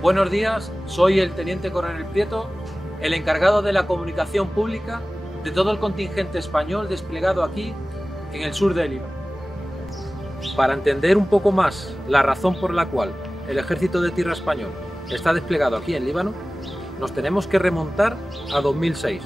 Buenos días, soy el Teniente Coronel Prieto, el encargado de la comunicación pública de todo el contingente español desplegado aquí en el sur del Líbano. Para entender un poco más la razón por la cual el ejército de tierra español está desplegado aquí en Líbano, nos tenemos que remontar a 2006,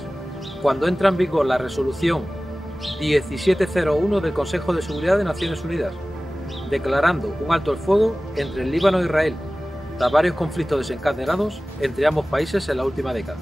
cuando entra en vigor la resolución 1701 del Consejo de Seguridad de Naciones Unidas, declarando un alto el fuego entre el Líbano e Israel, tras varios conflictos desencadenados entre ambos países en la última década.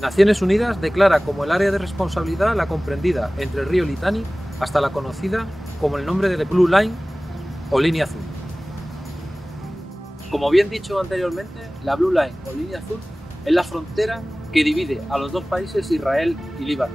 Naciones Unidas declara como el área de responsabilidad la comprendida entre el río Litani hasta la conocida como el nombre de Blue Line o línea azul. Como bien dicho anteriormente, la Blue Line o línea azul es la frontera que divide a los dos países Israel y Líbano.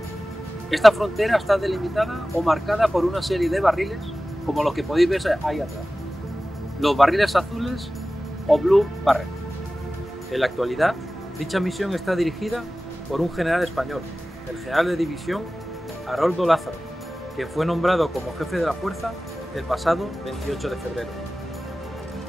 Esta frontera está delimitada o marcada por una serie de barriles como los que podéis ver ahí atrás. Los barriles azules o Blue Barrel. En la actualidad, dicha misión está dirigida por un general español, el general de división Haroldo Lázaro, que fue nombrado como jefe de la fuerza el pasado 28 de febrero.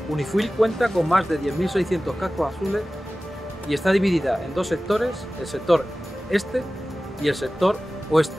Unifil cuenta con más de 10.600 cascos azules y está dividida en dos sectores, el sector este y el sector oeste.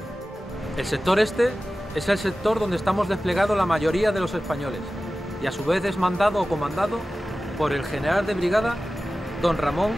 El sector este es el sector donde estamos desplegados la mayoría de los españoles y a su vez es mandado o comandado por el general de brigada don Ramón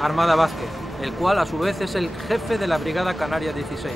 Armada Vázquez, el cual a su vez es el jefe de la Brigada Canaria 16.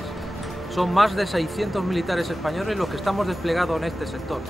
Son más de 600 militares españoles los que estamos desplegados en este sector.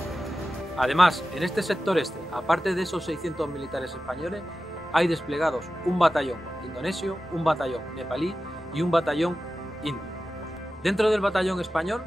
Además, en este sector este, aparte de esos 600 militares españoles, hay desplegados un batallón indonesio, un batallón nepalí y un batallón indio. Dentro del batallón español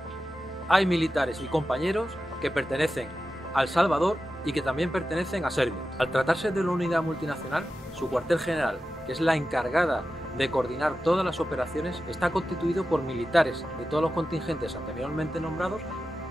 hay militares y compañeros que pertenecen al Salvador y que también pertenecen a Serbia. Al tratarse de una unidad multinacional, su cuartel general, que es la encargada de coordinar todas las operaciones está constituido por militares de todos los contingentes anteriormente nombrados,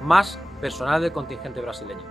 más personal del contingente brasileño.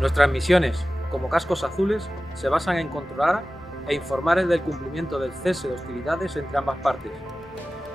Nuestras misiones, como cascos azules, se basan en controlar e informar del cumplimiento del cese de hostilidades entre ambas partes,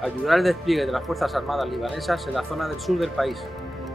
ayudar al despliegue de las Fuerzas Armadas libanesas en la zona del sur del país,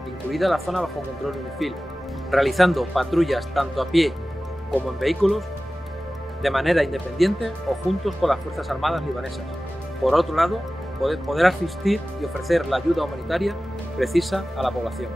incluida la zona bajo control UNIFIL, realizando patrullas tanto a pie como en vehículos de manera independiente o juntos con las Fuerzas Armadas libanesas. Por otro lado, poder asistir y ofrecer la ayuda humanitaria precisa a la población.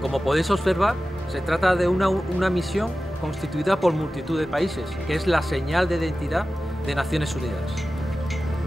Como podéis observar, se trata de una, una misión constituida por multitud de países, que es la señal de identidad de Naciones Unidas.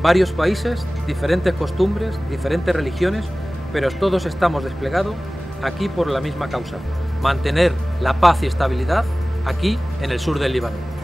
Varios países, diferentes costumbres, diferentes religiones, pero todos estamos desplegados aquí por la misma causa, mantener la paz y estabilidad aquí en el sur del Líbano.